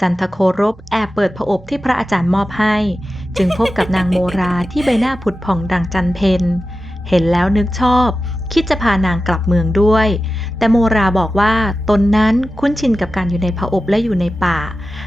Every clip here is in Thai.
จันทโครบแอบเปิดผอบที่พระอาจารย์มอบให้ จึงพบกับนางโมราที่ใบหน้าผุดผ่องดังจันเพนเห็นแล้วนึกชอบ คิดจะพานางกลับเมืองด้วย แต่โมราบอกว่าตนนั้นคุ้นชินกับการอยู่ในผอบและอยู่ในป่า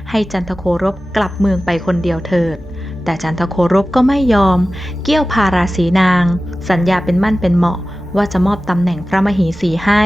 ให้จันทโครบกลับเมืองไปคนเดียวเถิด แต่จันทโครบก็ไม่ยอม เกี่ยวพาราศีนาง สัญญาเป็นมั่นเป็นเหมาะว่าจะมอบตำแหน่งพระมเหสีให้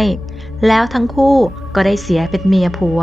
แล้วทั้งคู่ก็ได้เสียเป็นเมียผัว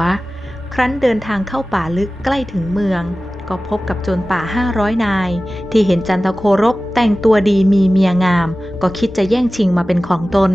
ครั้นเดินทางเข้าป่าลึกใกล้ถึงเมือง ก็พบกับโจรป่า 500 นาย ที่เห็นจันทโครบแต่งตัวดีมีเมียงาม ก็คิดจะแย่งชิงมาเป็นของตน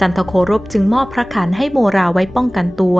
จันทโครบจึงมอบพระขันให้โมราไว้ป้องกันตัว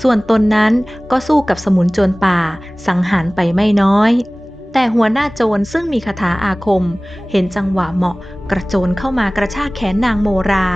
ส่วนตนนั้นก็สู้กับสมุนโจรป่า สังหารไปไม่น้อยแต่หัวหน้าโจรซึ่งมีคาถาอาคม เห็นจังหวะเหมาะ กระโจนเข้ามากระชากแขนนางโมรา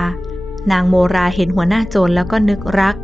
นางโมราเห็นหัวหน้าโจรแล้วก็นึกรัก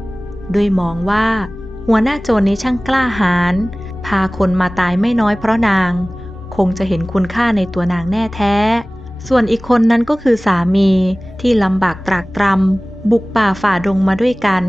ด้วยมองว่า หัวหน้าโจรนี้ช่างกล้าหาญพาคนมาตายไม่น้อยเพราะนาง คงจะเห็นคุณค่าในตัวนางแน่แท้ ส่วนอีกคนนั้นก็คือสามีที่ลำบากตรากตรำบุกป่าฝ่าดงมาด้วยกัน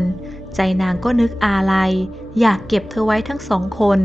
ใจนางก็นึกอาลัย อยากเก็บเธอไว้ทั้งสองคน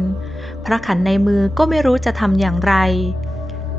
พระขันในมือก็ไม่รู้จะทำอย่างไร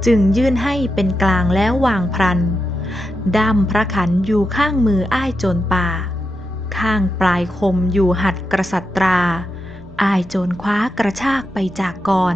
จึงยื่นให้เป็นกลางแล้ววางพรันด้ามพระขันอยู่ข้างมืออ้ายโจรป่า ข้างปลายคมอยู่หัดกษัตรา อายโจรคว้ากระชากไปจากก่อน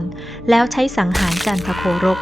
แล้วใช้สังหารจันทโครบ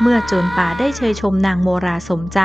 เมื่อโจรป่าได้เชยชมนางโมราสมใจ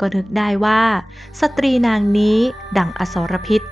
ก็นึกได้ว่า สตรีนางนี้ดั่งอสรพิษ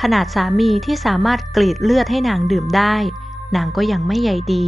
ขนาดสามีที่สามารถกรีดเลือดให้นางดื่มได้ นางก็ยังไม่ใยดี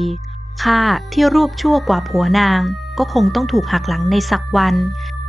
ข้าที่รูปชั่วกว่าผัวนาง ก็คงต้องถูกหักหลังในสักวัน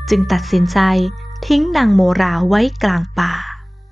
จึงตัดสินใจทิ้งนางโมราไว้กลางป่า